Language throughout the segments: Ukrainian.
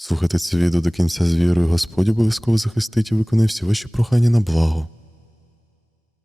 Слухайте це відео до кінця з вірою, Господь обов'язково захистить і виконає всі ваші прохання на благо.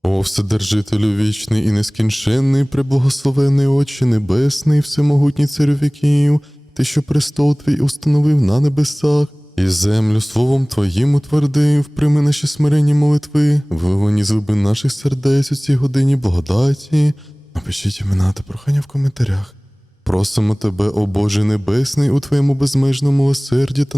О, Вседержителю вічний і нескінченний, преблагословений Отче Небесний, всемогутній царю віків, ти, що престол твій установив на небесах, і землю словом Твоїм утвердив, прийми наші смиренні молитви, вивоні з глибин наших сердець у цій годині благодаті. Напишіть імена та прохання в коментарях. Просимо тебе, о Боже Небесний, у Твоєму безмежному милосерді та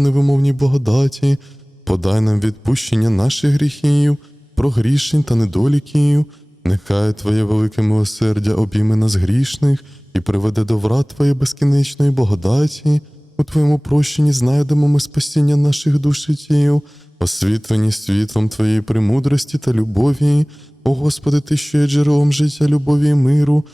невимовній благодаті, подай нам відпущення наших гріхів, прогрішень та недоліків. Нехай Твоє велике милосердя обійме нас грішних і приведе до врат Твоєї безкінечної благодаті. У Твоєму прощенні знайдемо ми спасіння наших душ і освітлені світлом Твоєї премудрості та любові. О Господи, Ти, що є джерелом життя, любові і миру,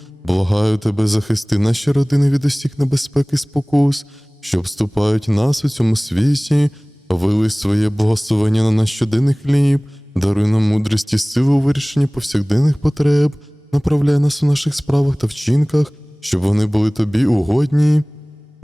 благаю Тебе, захисти наші родини від усіх небезпек і спокус, що вступають нас у цьому світі, вили своє благословення на наш щоденний хліб, даруй нам мудрість і силу у вирішенні повсякденних потреб, направляй нас у наших справах та вчинках, щоб вони були тобі угодні.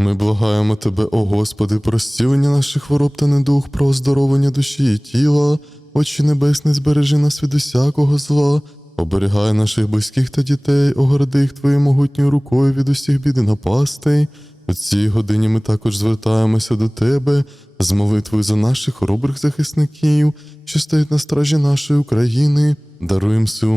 Ми благаємо Тебе, о Господи, про зцілення наших хвороб та недух, про оздоровлення душі і тіла, Отче Небесний, збережи нас від усякого зла, оберігай наших близьких та дітей, огороди їх Твоєю могутньою рукою від усіх бід і напастей. У цій годині ми також звертаємося до Тебе з молитвою за наших хоробрих захисників, що стоять на стражі нашої України. Даруємо силу,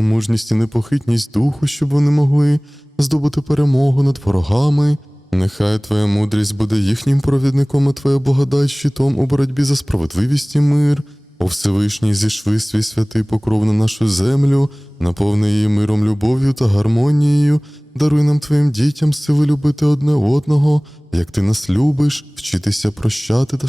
мужність і непохитність духу, щоб вони могли здобути перемогу над ворогами. Нехай Твоя мудрість буде їхнім провідником, а Твоя благодать щитом у боротьбі за справедливість і мир. О Всевишній, зійшли свій святий покров на нашу землю, наповни її миром, любов'ю та гармонією. Даруй нам Твоїм дітям сили любити одне одного, як ти нас любиш, вчитися прощати та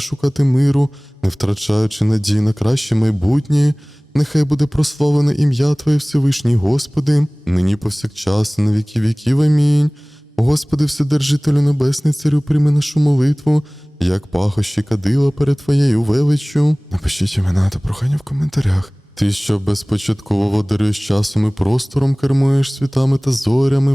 шукати миру, не втрачаючи надії на краще майбутнє. Нехай буде прославлене ім'я Твоє Всевишній Господи, нині повсякчас, на віки віків. Амінь. Господи, Вседержителю Небесний, Царю, прийми нашу молитву, як пахощі кадила перед Твоєю величчю. Напишіть імена та прохання в коментарях. Ти, що безпочатково водаруєш часом і простором, кермуєш світами та зорями,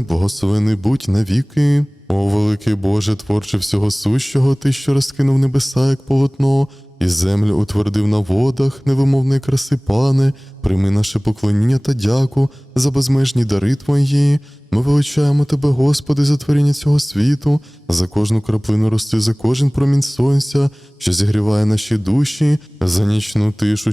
благословений будь навіки. О, великий Боже, творче всього сущого, ти, що розкинув небеса, як полотно, і землю утвердив на водах, невимовної краси, пане, прийми наше поклоніння та дяку за безмежні дари Твої. Ми величаємо Тебе, Господи, за творіння цього світу, за кожну краплину рости, за кожен промінь сонця, що зігріває наші душі, за нічну тишу,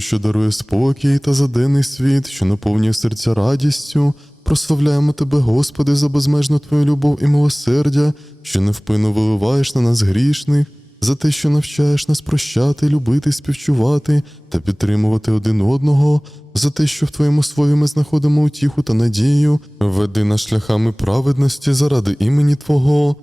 що дарує спокій, та за денний світ, що наповнює серця радістю. Прославляємо Тебе, Господи, за безмежну Твою любов і милосердя, що невпинно виливаєш на нас грішних, за те, що навчаєш нас прощати, любити, співчувати та підтримувати один одного, за те, що в Твоєму слові ми знаходимо утіху та надію, веди нас шляхами праведності заради імені Твого.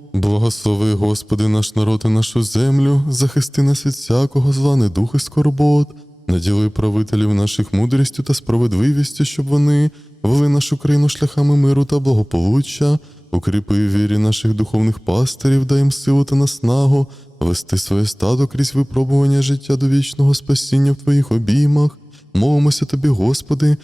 Благослови, Господи, наш народ і нашу землю, захисти нас від всякого зла, недух і скорбот. Наділи правителів наших мудрістю та справедливістю, щоб вони вели нашу країну шляхами миру та благополуччя, укріпи вірі наших духовних пастирів, дай їм силу та наснагу, вести своє стадо крізь випробування життя до вічного спасіння в Твоїх обіймах. Молимося тобі, Господи,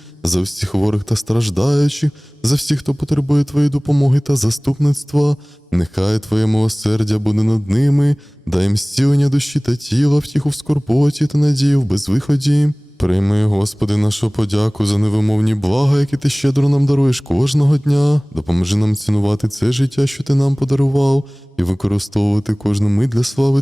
за всіх хворих та страждаючих, за всіх, хто потребує Твоєї допомоги та заступництва. Нехай Твоє милосердя буде над ними, дай їм зцілення душі та тіла, втіху в скорботі та надію в безвиході. Прийми, Господи, нашу подяку за невимовні блага, які ти щедро нам даруєш кожного дня. Допоможи нам цінувати це життя, що ти нам подарував, і використовувати кожну мить для слави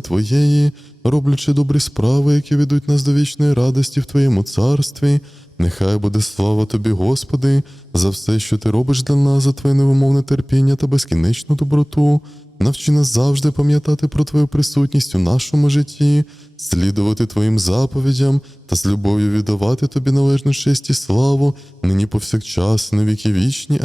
Твоєї, роблячи добрі справи, які ведуть нас до вічної радості в Твоєму царстві. Нехай буде слава Тобі, Господи, за все, що Ти робиш для нас, за Твоє невимовне терпіння та безкінечну доброту. Навчи нас завжди пам'ятати про Твою присутність у нашому житті, слідувати Твоїм заповідям та з любов'ю віддавати Тобі належну честь і славу, нині повсякчас, на віки вічні.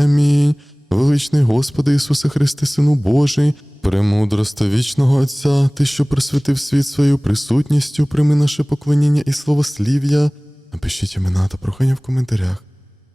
Амінь. Величний Господи Ісусе Христе, Сину Божий, премудрости вічного Отця, Ти, що присвятив світ своєю присутністю, прийми наше поклоніння і словослів'я. Напишіть імена та прохання в коментарях.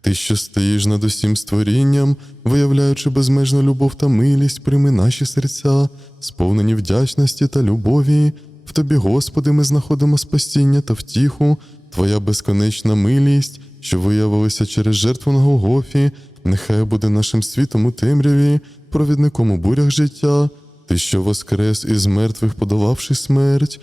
Ти, що стоїш над усім створінням, виявляючи безмежну любов та милість, прийми наші серця, сповнені вдячності та любові. В тобі, Господи, ми знаходимо спасіння та втіху, Твоя безконечна милість, що виявилася через жертву на Голгофі, нехай буде нашим світом у темряві, провідником у бурях життя. Ти, що воскрес із мертвих, подолавши смерть,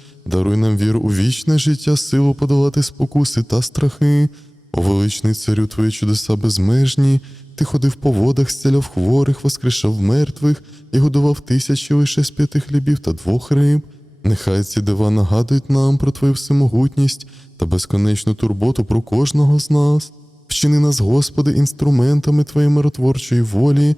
даруй нам віру у вічне життя, силу подолати спокуси та страхи. О величний царю твої чудеса безмежні, ти ходив по водах, зціляв хворих, воскрешав мертвих і годував тисячі лише з п'яти хлібів та двох риб. Нехай ці дива нагадують нам про твою всемогутність та безконечну турботу про кожного з нас. Вчини нас, Господи, інструментами Твоєї миротворчої волі,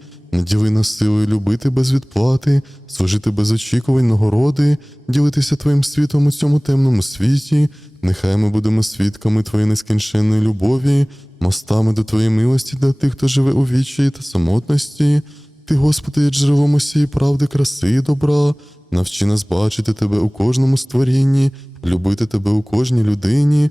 наділи нас силою любити без відплати, служити без очікувань нагороди, ділитися Твоїм світом у цьому темному світі. Нехай ми будемо свідками Твоєї нескінченної любові, мостами до Твоєї милості для тих, хто живе у вічі та самотності. Ти, Господи, є джерелом усієї правди, краси і добра. Навчи нас бачити Тебе у кожному створінні, любити Тебе у кожній людині,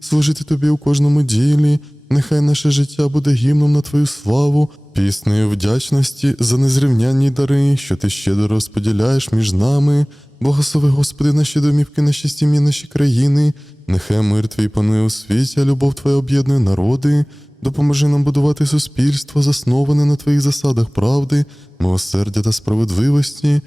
служити Тобі у кожному ділі. Нехай наше життя буде гімном на Твою славу, піснею вдячності за незрівнянні дари, що ти щедро розподіляєш між нами. Благослови, Господи, наші домівки, наші сім'ї, наші країни. Нехай мир Твій панує у світі, а любов Твоя об'єднує народи. Допоможи нам будувати суспільство, засноване на Твоїх засадах правди, милосердя та справедливості.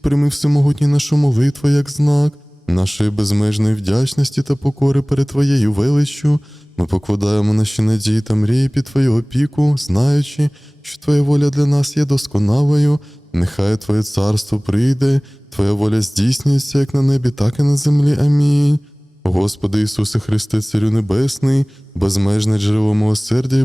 Прийми всемогутні нашу молитву як знак нашої безмежної вдячності та покори перед Твоєю величчю. Ми покладаємо наші надії та мрії під Твою опіку, знаючи, що Твоя воля для нас є досконалою. Нехай Твоє царство прийде, Твоя воля здійснюється як на небі, так і на землі. Амінь. Господи Ісусе Христе, Царю Небесний, безмежне джерело милосердя і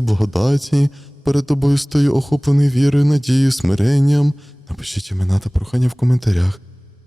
благодаті, перед Тобою стою охоплений вірою, надією, смиренням. Напишіть імена та прохання в коментарях.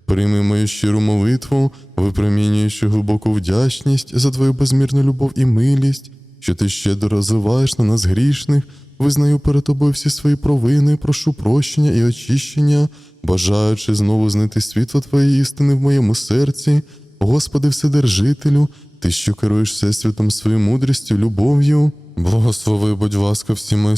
Прийми мою щиру молитву, випромінюючи глибоку вдячність за твою безмірну любов і милість, що ти щедро розвиваєш на нас грішних, визнаю перед тобою всі свої провини, прошу прощення і очищення, бажаючи знову знайти світло Твоєї істини в моєму серці. Господи, Вседержителю, Ти, що керуєш всесвітом своєю мудрістю, любов'ю. Благослови, будь ласка, всі мої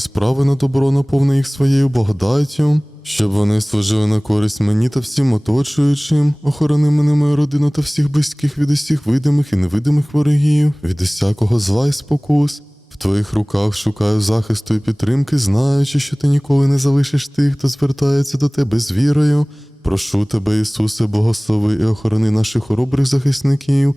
справи на добро, наповни їх своєю благодаттю, щоб вони служили на користь мені та всім оточуючим, охорони мене, мою родину та всіх близьких від усіх видимих і невидимих ворогів, від усякого зла і спокус. В твоїх руках шукаю захисту і підтримки, знаючи, що ти ніколи не залишиш тих, хто звертається до тебе з вірою. Прошу тебе, Ісусе, благослови і охорони наших хоробрих захисників,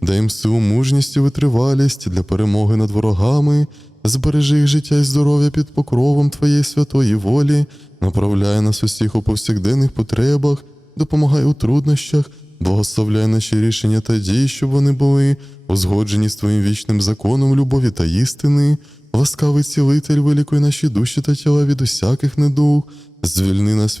дай їм силу мужність і витривалість для перемоги над ворогами, збережи їх життя і здоров'я під покровом Твоєї святої волі, направляй нас усіх у повсякденних потребах, допомагай у труднощах, благословляй наші рішення та дії, щоб вони були узгоджені з Твоїм вічним законом любові та істини. Ласкавий цілитель, вилікуй наші душі та тіла від усяких недуг, звільни нас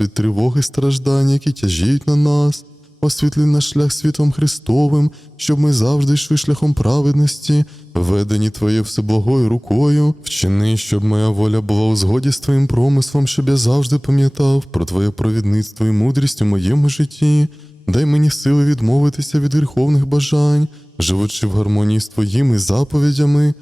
від тривоги страждань, які тяжіють на нас, освітлі наш шлях світлом Христовим, щоб ми завжди йшли шляхом праведності, ведені Твоєю всеблагою рукою, вчини, щоб моя воля була у згоді з Твоїм промислом, щоб я завжди пам'ятав про Твоє провідництво і мудрість у моєму житті. Дай мені сили відмовитися від гріховних бажань, живучи в гармонії з Твоїми заповідями,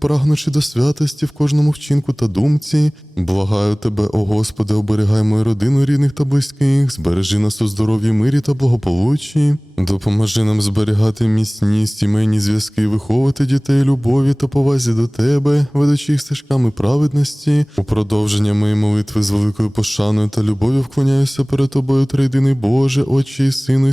прагнучи до святості в кожному вчинку та думці, благаю тебе, о Господи, оберігай мою родину рідних та близьких, збережи нас у здоров'ї, мирі та благополуччі, допоможи нам зберігати міцні сімейні зв'язки, виховувати дітей любові та повазі до тебе, ведучи їх стежками праведності. У продовження моєї молитви з великою пошаною та любов'ю вклоняюся перед тобою, Трийдиний Боже, Отче Сину, і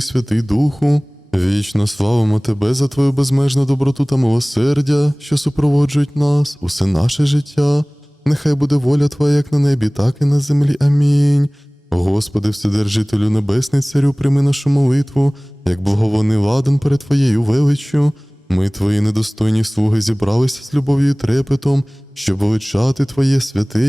Святий Духу. Вічно славимо Тебе за Твою безмежну доброту та милосердя, що супроводжують нас, усе наше життя. Нехай буде воля Твоя як на небі, так і на землі. Амінь. Господи, Вседержителю Небесний Царю, прийми нашу молитву, як благовоний ладан перед Твоєю величчю. Ми, Твої недостойні слуги, зібралися з любов'ю і трепетом, щоб величати Твоє святе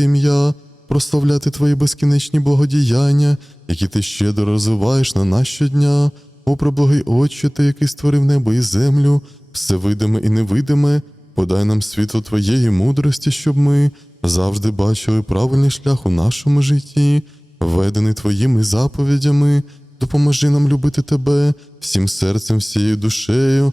ім'я, прославляти Твої безкінечні благодіяння, які ти щедро розвиваєш на нас щодня. О, проблогий Отче, Ти, який створив небо і землю, все видиме і невидиме, подай нам світло Твоєї мудрості, щоб ми завжди бачили правильний шлях у нашому житті, ведений Твоїми заповідями. Допоможи нам любити Тебе всім серцем, всією душею,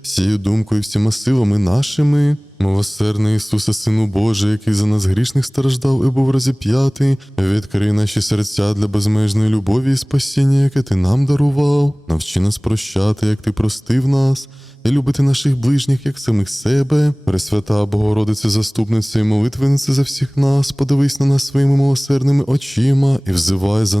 всією думкою, всіма силами нашими. Милосердний Ісусе, Сину Божий, який за нас грішних страждав і був розіп'ятий, відкрий наші серця для безмежної любові і спасіння, яке Ти нам дарував. Навчи нас прощати, як Ти простив нас, і любити наших ближніх, як самих себе. Пресвята Богородице, заступниця і молитвениця за всіх нас, подивись на нас своїми милосердними очима і взивай за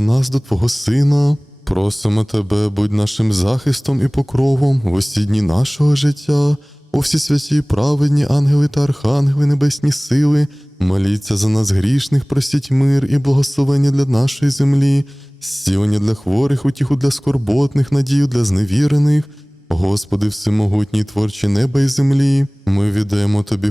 нас до Твого Сина. Просимо тебе, будь нашим захистом і покровом в усі дні нашого життя, у всі святі праведні ангели та архангели, небесні сили, моліться за нас грішних, просіть мир і благословення для нашої землі, зцілення для хворих, утіху для скорботних, надію для зневірених. Господи, всемогутній творче неба і землі, ми віддаємо Тобі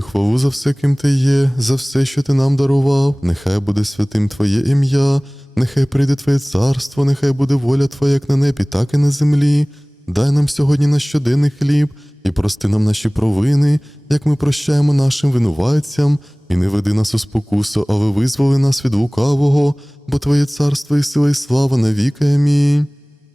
хвалу за все, ким Ти є, за все, що Ти нам дарував. Нехай буде святим Твоє ім'я, нехай прийде Твоє царство, нехай буде воля Твоя як на небі, так і на землі. Дай нам сьогодні наш щоденний хліб і прости нам наші провини, як ми прощаємо нашим винуватцям, і не веди нас у спокусу, але визволи нас від лукавого, бо Твоє царство і сила, і слава навіки. Амінь.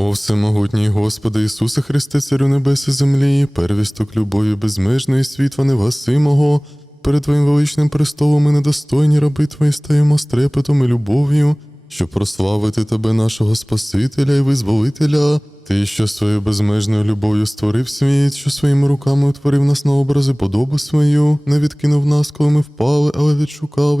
О всемогутній Господи Ісусе Христе, Царю Небес і землі, первісток любові безмежної світла невгасимого, перед Твоїм величним престолом ми недостойні раби Твої стаємо з трепетом і любов'ю, щоб прославити Тебе, нашого Спасителя і Визволителя, Ти, що своєю безмежною любов'ю створив світ, що своїми руками утворив нас на образи подобу свою, не відкинув нас, коли ми впали, але відшукав,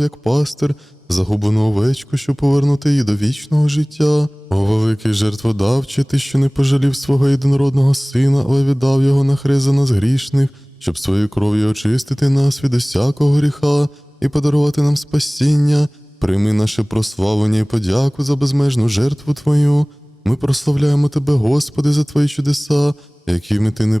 як пастир, загублену овечку, щоб повернути її до вічного життя. О, великий жертводавче, ти, що не пожалів свого єдинородного сина, але віддав його на хрест за нас грішних, щоб своєю кров'ю очистити нас від усякого гріха і подарувати нам спасіння. Прийми наше прославлення і подяку за безмежну жертву Твою. Ми прославляємо Тебе, Господи, за Твої чудеса, якими Ти не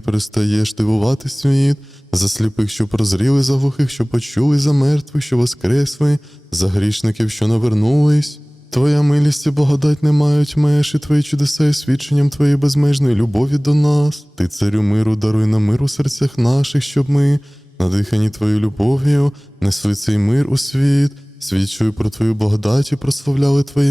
перестаєш дивувати світ, за сліпих, що прозріли, за глухих, що почули, за мертвих, що воскресли, за грішників, що навернулись. Твоя милість і благодать не мають меж, і твої чудеса є свідченням твоєї безмежної любові до нас. Ти, царю миру, даруй нам мир у серцях наших, щоб ми, надихані твоєю любов'ю, несли цей мир у світ, свідчую про твою благодать і прославляли Твоє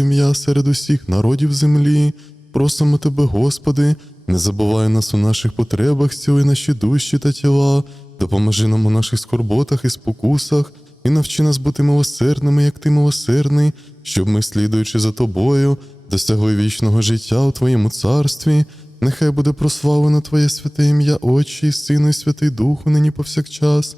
ім'я серед усіх народів землі. Просимо тебе, Господи, не забувай нас у наших потребах, зціли наші душі та тіла, допоможи нам у наших скорботах і спокусах, і навчи нас бути милосердними, як ти милосердний, щоб ми, слідуючи за тобою, досягли вічного життя у Твоєму царстві. Нехай буде прославлено Твоє святе ім'я, Отче, і Сину, і Святий Духу, нині повсякчас,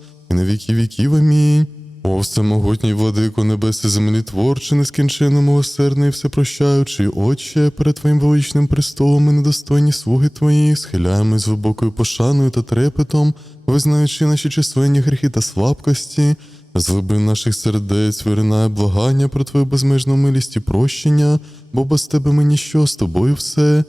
і на віки віків. Амінь. О, всемогутній владико небес і землі творче, нескінченно милосердний, всепрощаючий, Отче, перед Твоїм величним престолом ми недостойні слуги Твої, схиляємось з глибокою пошаною та трепетом, визнаючи наші численні гріхи та слабкості, з глибин наших сердець виринає благання про Твою безмежну милість і прощення, бо без Тебе ми ніщо, з Тобою все.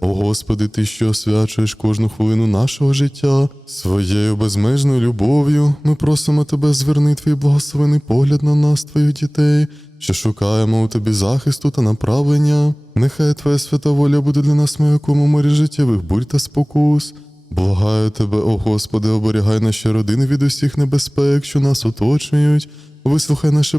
О Господи, Ти, що освячуєш кожну хвилину нашого життя, своєю безмежною любов'ю, ми просимо Тебе зверни твій благословений погляд на нас, Твоїх дітей, що шукаємо у Тобі захисту та направлення. Нехай Твоя свята воля буде для нас в маякому морі життєвих бурь та спокус. Благаю Тебе, о Господи, оберігай наші родини від усіх небезпек, що нас оточують. Вислухай наше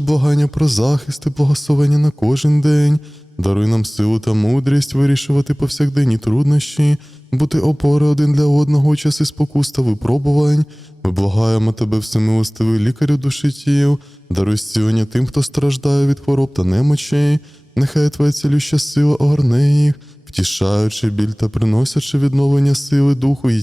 благання про захист і благословення на кожен день. Даруй нам силу та мудрість вирішувати повсякденні труднощі, бути опорою один для одного у часи спокус та випробувань. Ми благаємо тебе, всемилостивий лікарю душі тіл, даруй зцілення тим, хто страждає від хвороб та немочей. Нехай твоя цілюща сила огорне їх, втішаючи біль та приносячи відновлення сили духу і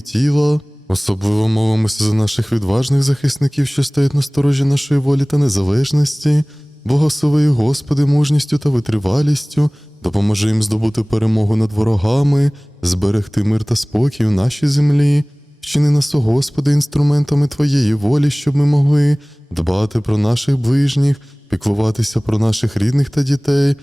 тіла. Особливо молимося за наших відважних захисників, що стоять на сторожі нашої волі та незалежності. Благослови Господи, мужністю та витривалістю, допоможи їм здобути перемогу над ворогами, зберегти мир та спокій у нашій землі. Вчини нас, о Господи, інструментами Твоєї волі, щоб ми могли дбати про наших ближніх, піклуватися про наших рідних та дітей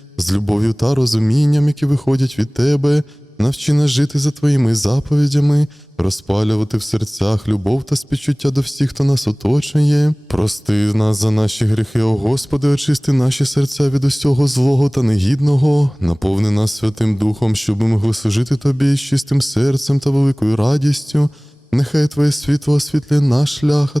з любов'ю та розумінням, які виходять від Тебе. Навчи нас жити за Твоїми заповідями, розпалювати в серцях любов та співчуття до всіх, хто нас оточує. Прости нас за наші гріхи, о Господи, очисти наші серця від усього злого та негідного, наповни нас Святим Духом, щоб ми могли служити Тобі з чистим серцем та великою радістю. Нехай Твоє світло освітлює наш шлях, а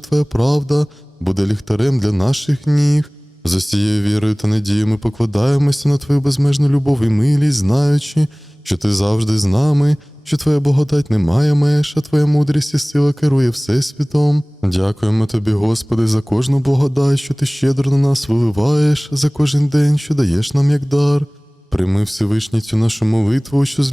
Твоя правда буде ліхтарем для наших ніг. З усією вірою та надією ми покладаємося на Твою безмежну любов і милість, знаючи, що ти завжди з нами, що Твоя благодать не має меж, а Твоя мудрість і сила керує Всесвітом. Дякуємо Тобі, Господи, за кожну благодать, що Ти щедро на нас виливаєш, за кожен день, що даєш нам як дар. Прийми Всевишній цю нашу молитву, що з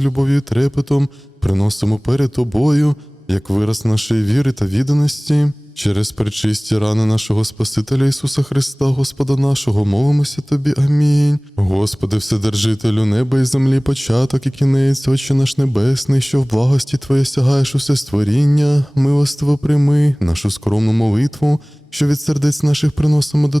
любов'ю і трепетом приносимо перед Тобою, як вираз нашої віри та відданості. Через причисті рани нашого Спасителя Ісуса Христа, Господа нашого, молимося Тобі. Амінь. Господи, Вседержителю неба і землі, початок і кінець, Отче наш Небесний, що в благості Твоє сягаєш усе створіння, милостиво прийми нашу скромну молитву, що від сердець наших приносимо до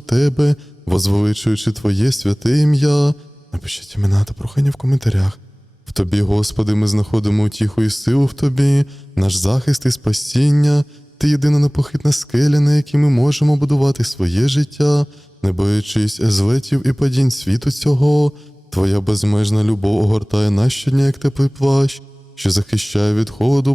Тебе, возвеличуючи Твоє святе ім'я. Напишіть імена та прохання в коментарях. В Тобі, Господи, ми знаходимо утіху і силу в Тобі, наш захист і спасіння, Ти єдина непохитна скеля, на якій ми можемо будувати своє життя, не боячись злетів і падінь світу цього. Твоя безмежна любов огортає нас як теплий плащ, що захищає від холоду,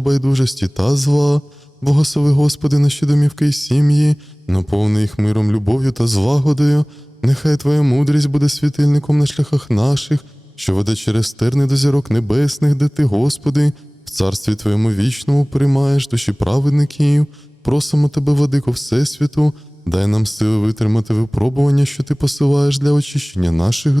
байдужості та зла. Благослови, Господи, наші домівки і сім'ї, наповни їх миром, любов'ю та злагодою. Нехай Твоя мудрість буде світильником на шляхах наших, що веде через терни до зірок небесних, де ти, Господи, в царстві Твоєму вічному приймаєш душі праведників. Просимо Тебе, владико Всесвіту, дай нам сили витримати випробування, що ти посилаєш для очищення наших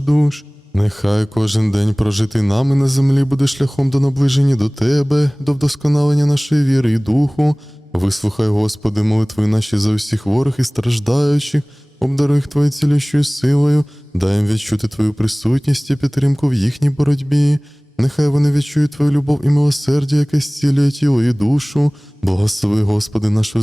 душ. Нехай кожен день прожитий нами на землі буде шляхом до наближення до Тебе, до вдосконалення нашої віри і духу. Вислухай, Господи, молитви наші за усіх хворих і страждаючих, обдаруй їх Твоєю цілющою силою, дай їм відчути Твою присутність і підтримку в їхній боротьбі. Нехай вони відчують Твою любов і милосердя, яке зцілює тіло і душу. Благослови, Господи, нашу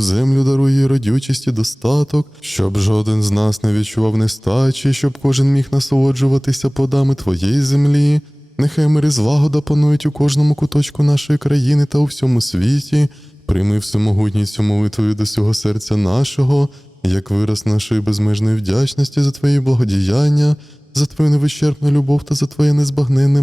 землю, даруй їй родючість і достаток, щоб жоден з нас не відчував нестачі, щоб кожен міг насолоджуватися плодами Твоєї землі. Нехай мир і злагода панують у кожному куточку нашої країни та у всьому світі. Прийми всемогутність цю молитвою до всього серця нашого, як вираз нашої безмежної вдячності за Твої благодіяння, за Твою невичерпну любов та за Твоє незбагненне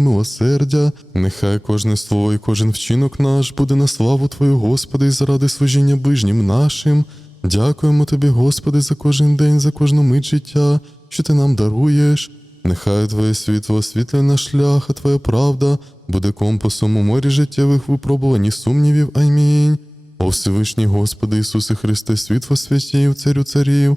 милосердя. Нехай кожне слово і кожен вчинок наш буде на славу Твою, Господи, і заради служіння ближнім нашим. Дякуємо Тобі, Господи, за кожен день, за кожну мить життя, що Ти нам даруєш. Нехай Твоє світло освітлює наш шлях, а Твоя правда буде компасом у морі життєвих випробувань і сумнівів. Амінь. О Всевишній Господи Ісусе Христе, світло святів, Царю царів,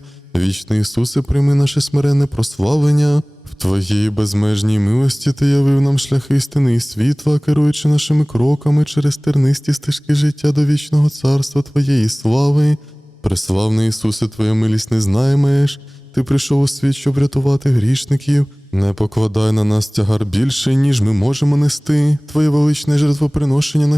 вічний Ісусе, прийми наше смиренне прославлення. В Твоїй безмежній милості Ти явив нам шлях істини і світла, керуючи нашими кроками через тернисті стежки життя до вічного царства Твоєї слави. Преславний Ісусе, Твоя милість не знаймаєш. Ти прийшов у світ, щоб рятувати грішників. Не покладай на нас тягар більше, ніж ми можемо нести. Твоє величне жертвоприношення на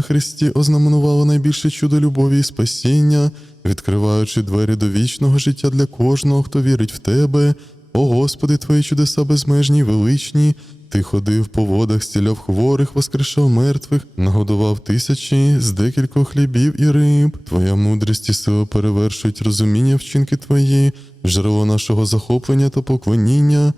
Христі ознаменувало найбільше чудо любові і спасіння, відкриваючи двері до вічного життя для кожного, хто вірить в Тебе. О Господи, Твої чудеса безмежні й величні. Ти ходив по водах, стіляв хворих, воскрешав мертвих, нагодував тисячі з декількох хлібів і риб. Твоя мудрість і сила перевершують розуміння вчинки Твої, джерело нашого захоплення та поклоніння.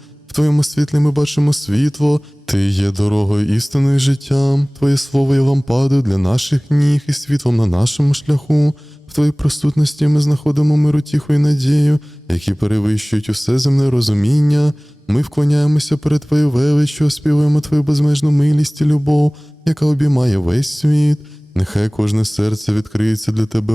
В Твоєму світлі ми бачимо світло, Ти є дорогою істиною життям, Твоє слово є лампадою для наших ніг і світлом на нашому шляху. В Твоїй присутності ми знаходимо миру, тіху і надію, які перевищують усе земне розуміння. Ми вклоняємося перед Твоєю величчю, співаємо Твою безмежну милість і любов, яка обіймає весь світ. Нехай кожне серце відкриється для Тебе,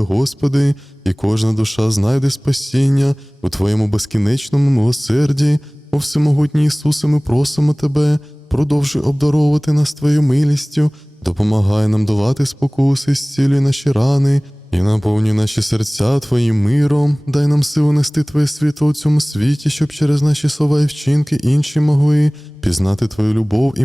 Господи, і кожна душа знайде спасіння у Твоєму безкінечному милосерді. О всемогутній Ісусе, ми просимо Тебе, продовжуй обдаровувати нас Твоєю милістю, допомагай нам долати спокуси, зцілюй наші рани і наповнюй наші серця Твоїм миром, дай нам силу нести Твоє світло у цьому світі, щоб через наші слова і вчинки інші могли пізнати Твою любов і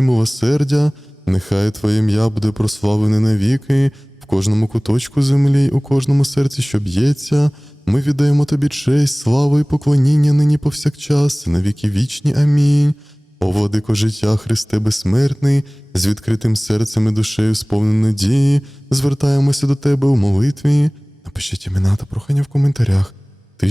милосердя. Нехай Твоє ім'я буде прославлене навіки, в кожному куточку землі, у кожному серці, що б'ється. Ми віддаємо Тобі честь, славу і поклоніння нині повсякчас, і на віки вічні. Амінь. О, владико життя, Христе безсмертний, з відкритим серцем і душею сповнений надії, звертаємося до Тебе у молитві. Напишіть імена та прохання в коментарях. Ти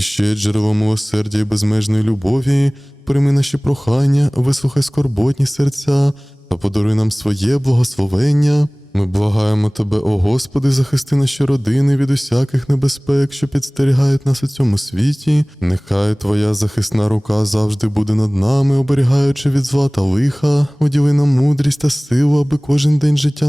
ще джерело милосердя і безмежної любові, прийми наші прохання, вислухай скорботні серця та подаруй нам своє благословення. Ми благаємо Тебе, о Господи, захисти наші родини від усяких небезпек, що підстерігають нас у цьому світі. Нехай Твоя захисна рука завжди буде над нами, оберігаючи від зла та лиха, уділи нам мудрість та силу, аби кожен день життя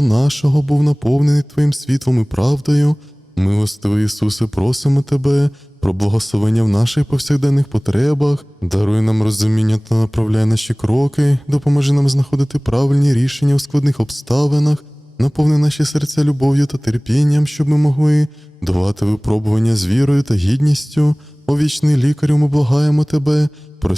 нашого був наповнений Твоїм світлом і правдою. Милостивий Ісусе, просимо Тебе про благословення в наших повсякденних потребах, даруй нам розуміння та направляй наші кроки, допоможи нам знаходити правильні рішення у складних обставинах. Наповни наші серця любов'ю та терпінням, щоб ми могли долати випробування з вірою та гідністю. О вічний лікарю, ми благаємо тебе, про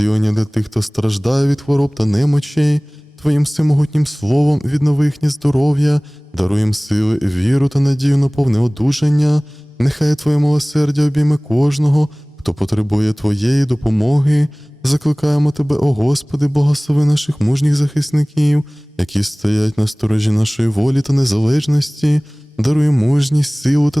для тих, хто страждає від хвороб та немочей. Твоїм всемогутнім словом віднови їхнє здоров'я, даруй їм сили, віру та надію на повне одужання. Нехай Твоє милосердя обійме кожного, хто потребує Твоєї допомоги. Закликаємо Тебе, о Господи, благослови наших мужніх захисників, які стоять на сторожі нашої волі та незалежності. Даруй мужність, силу та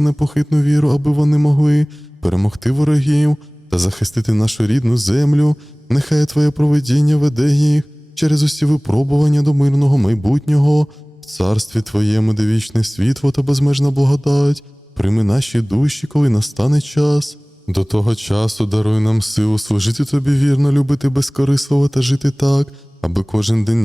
непохитну віру, аби вони могли перемогти ворогів та захистити нашу рідну землю. Нехай Твоє проведіння веде їх через усі випробування до мирного майбутнього, в царстві Твоєму, де вічне світло та безмежна благодать, прийми наші душі, коли настане час. До того часу даруй нам силу служити тобі вірно, любити безкорисливо та жити так, аби кожен день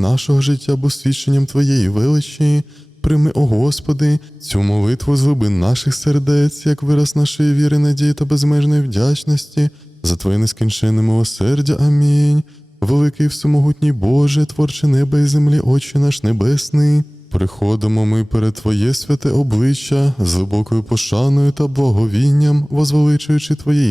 нашого життя був свідченням Твоєї величі. Прийми, о Господи, цю молитву з глибин наших сердець, як вираз нашої віри, надії та безмежної вдячності, за Твоє нескінченне милосердя. Амінь. Великий всемогутній Боже, творче неба і землі, Отче наш Небесний. Приходимо ми перед Твоє святе обличчя з глибокою пошаною та благовінням, возвеличуючи Твоє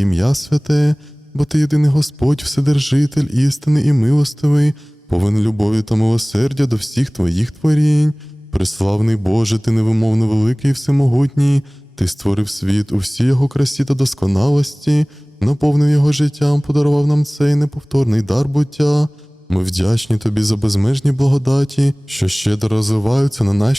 ім'я святе, бо Ти єдиний Господь, Вседержитель, істини і милостивий, повен любові та милосердя до всіх Твоїх творінь. Преславний Боже, Ти невимовно великий і всемогутній, Ти створив світ у всій його красі та досконалості, наповнив його життям, подарував нам цей неповторний дар буття. Ми вдячні тобі за безмежні благодаті, що щедро розвиваються на нас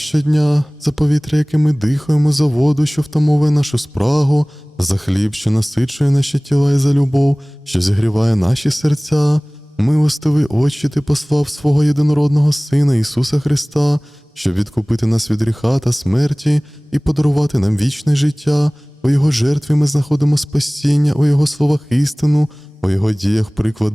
щодня, за повітря, яке ми дихаємо, за воду, що втамовує нашу спрагу, за хліб, що насичує наші тіла, і за любов, що зігріває наші серця. Милостивий очі, ти послав свого єдинородного Сина Ісуса Христа, щоб відкупити нас від гріха та смерті і подарувати нам вічне життя. У Його жертві ми знаходимо спасіння, у Його словах істину, у Його діях приклад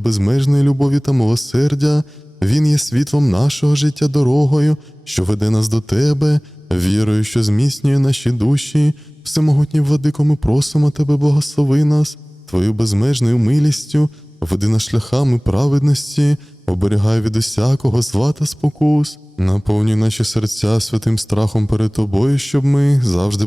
безмежної любові та милосердя. Він є світлом нашого життя дорогою, що веде нас до тебе, вірою, що зміцнює наші душі. Всемогутній владико, ми просимо тебе, благослови нас, твою безмежною милістю, веди нас шляхами праведності, оберігай від усякого зла та спокус. Наповнюй наші серця святим страхом перед тобою, щоб ми завжди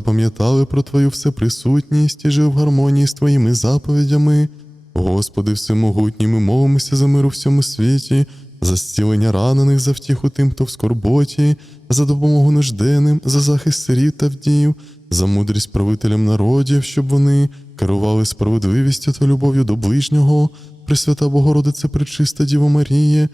пам'ятали про Твою всеприсутність і жив в гармонії з Твоїми заповідями. Господи, всемогутній, ми молимося за мир у всьому світі, за зцілення ранених, за втіху тим, хто в скорботі, за допомогу нужденним, за захист сиріт та вдів, за мудрість правителям народів, щоб вони керували справедливістю та любов'ю до ближнього. Пресвята Богородице, пречиста Діво Маріє,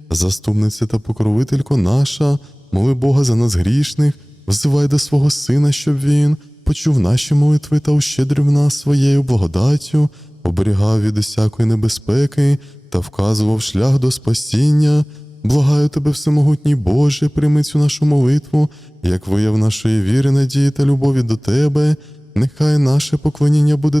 заступниця та покровителько наша, моли Бога за нас грішних, взивай до свого Сина, щоб Він почув наші молитви та ущедрив нас своєю благодаттю, оберігав від усякої небезпеки та вказував шлях до спасіння. Благаю тебе, всемогутній Боже, прийми цю нашу молитву, як вияв нашої віри, надії та любові до Тебе. Нехай наше поклоніння буде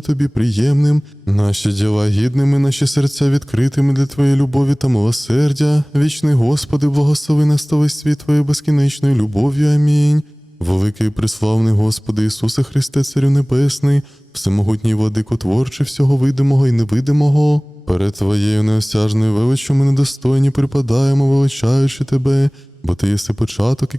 тобі приємним, наші діла гідними, наші серця відкритими для Твоєї любові та милосердя. Вічний Господи, благослови нас світ Твоєю безкінечною любов'ю. Амінь. Великий приславний Господи Ісусе Христе, Царю Небесний, всемогутній владико творче всього видимого і невидимого. Перед Твоєю неосяжною величчю ми недостойні припадаємо, величаючи Тебе, бо Ти єси початок і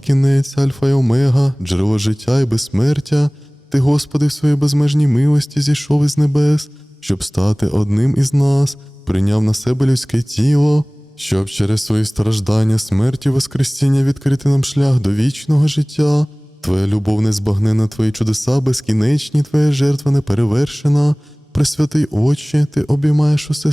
кінець, Альфа і Омега, джерело життя і безсмертя. Ти, Господи, в своїй безмежній милості зійшов із небес, щоб стати одним із нас, прийняв на себе людське тіло, щоб через свої страждання, смерті, воскресіння відкрити нам шлях до вічного життя. Твоя любов незбагнена, твої чудеса безкінечні, твоя жертва неперевершена. Пресвятий Отче, ти обіймаєш усе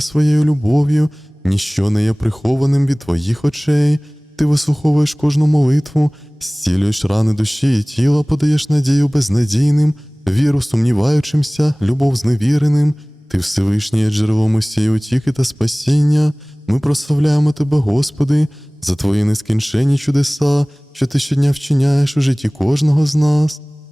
своєю любов'ю, ніщо не є прихованим від твоїх очей. Ти вислуховуєш кожну молитву, зцілюєш рани душі і тіла, подаєш надію безнадійним, віру сумніваючимся, любов зневіреним. Ти Всевишній є джерелом усієї утіхи та спасіння. Ми прославляємо Тебе, Господи, за Твої нескінченні чудеса, що Ти щодня вчиняєш у житті кожного з нас,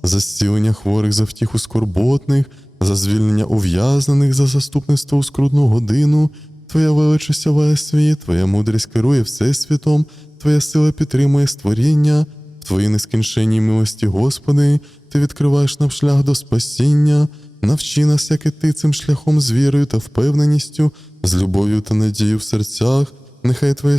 за зцілення хворих, за втіху скорботних, за звільнення ув'язнених, за заступництво у скрутну годину. Твоя велич осяває світ, Твоя мудрість керує всесвітом, Твоя сила підтримує створіння, в Твоїй нескінченній милості, Господи, Ти відкриваєш нам шлях до спасіння, навчи нас, як іти цим шляхом з вірою та впевненістю, з любов'ю та надією в серцях. Нехай Твоє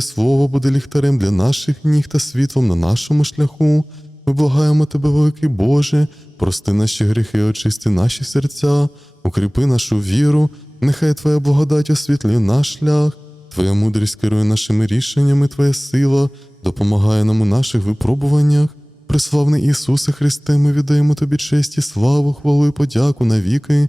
Слово буде ліхтарем для наших ніг та світлом на нашому шляху. Ми благаємо тебе, великий Боже, прости наші гріхи, очисти наші серця, укріпи нашу віру, нехай Твоя благодать освітлює наш шлях, Твоя мудрість керує нашими рішеннями, Твоя сила допомагає нам у наших випробуваннях. Приславний Ісусе Христе, ми віддаємо Тобі честь і славу, хвалу і подяку навіки.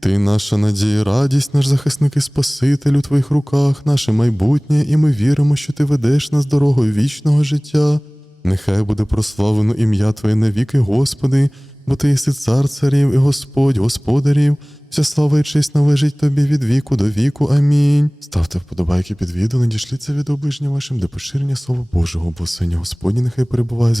Ти наша надія, радість, наш захисник і Спаситель у Твоїх руках, наше майбутнє, і ми віримо, що Ти ведеш нас дорогою вічного життя. Нехай буде прославлено ім'я Твоє навіки, Господи, бо Ти єси цар царів і Господь, господарів. Вся слава і честь належить Тобі від віку до віку. Амінь. Ставте вподобайки під відео, надішліться від оближня вашим, де поширення Слова Божого, благословення Господні нехай перебуває з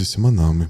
усіма нами.